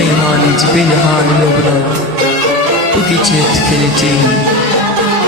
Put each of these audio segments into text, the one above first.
meyhaneci beni halime bırak. Bu gece tükeneceğim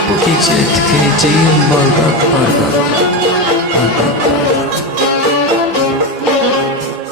Bu gece tükeneceğim bardak bardak. Bardak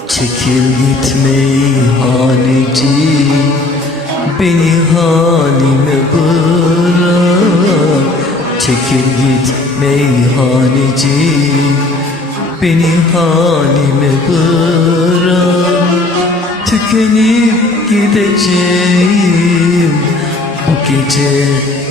Çekil git meyhaneci Beni halime bırak. Çekil git meyhaneci Beni halime bırak Tükenip gideceğim. Bu gece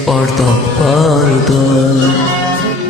bardak bardak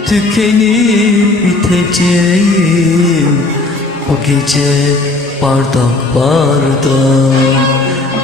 Tükenip biteceğim. Bu gece bardak bardak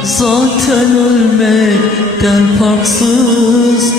Zaten ölmekten farksız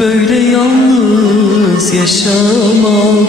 Böyle yalnız yaşamak.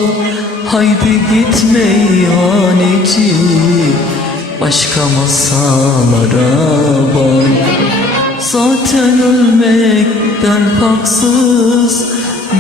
Haydi gitme ihaneci Başka masalara bak. Zaten ölmekten farksız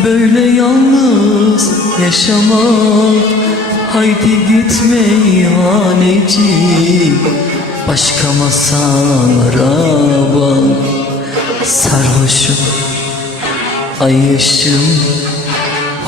Böyle yalnız yaşamak. Haydi gitme ihaneci Başka masalara bak. Sarhoşum Ay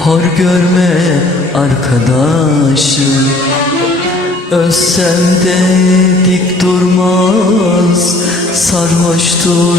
Hor görme arkadaşım Ölsem de dik durmaz Sarhoştur,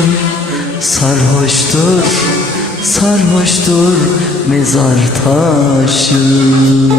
sarhoştur Sarhoştur mezar taşım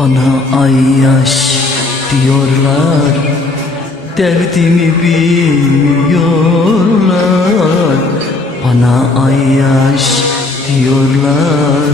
Bana ay diyorlar Derdimi bilmiyorlar. Bana ay diyorlar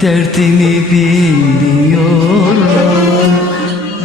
Derdimi bilmiyorlar.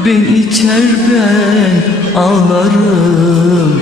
Ben içer ben ağlarım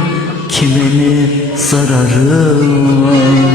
Kime ne zararım var?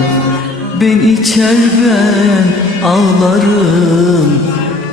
Ben içer ben ağlarım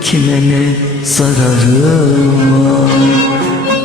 Kime ne zararım var?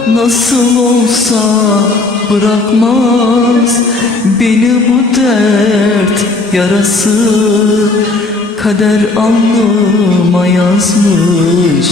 Nasıl olsa bırakmaz Beni bu dert yarası. Kader alnıma yazmış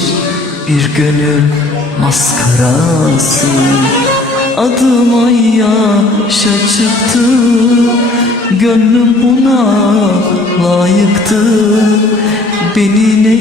Bir gönül maskarası. Adıma yaşa çıktı Gönlüm buna layıktı. Beni ne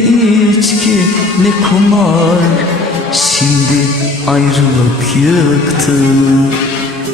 ne kumar. Şimdi ayrılık yıktı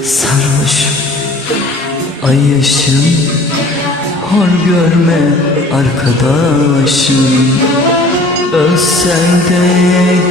Sarhoşum ay ışığım Hor görme arkadaşım. Ölsen de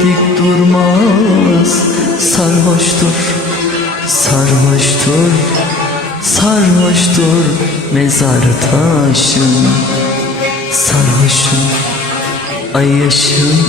dik durmaz. Sarhoştur, sarhoştur Sarhoştur mezar taşım Sarhoşum, ay yaşım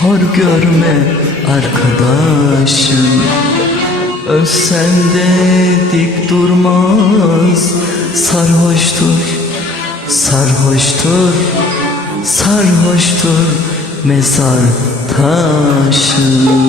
Hor görme arkadaşım. Ölsen de dik durmaz Sarhoştur, sarhoştur Sarhoştur mezar taşım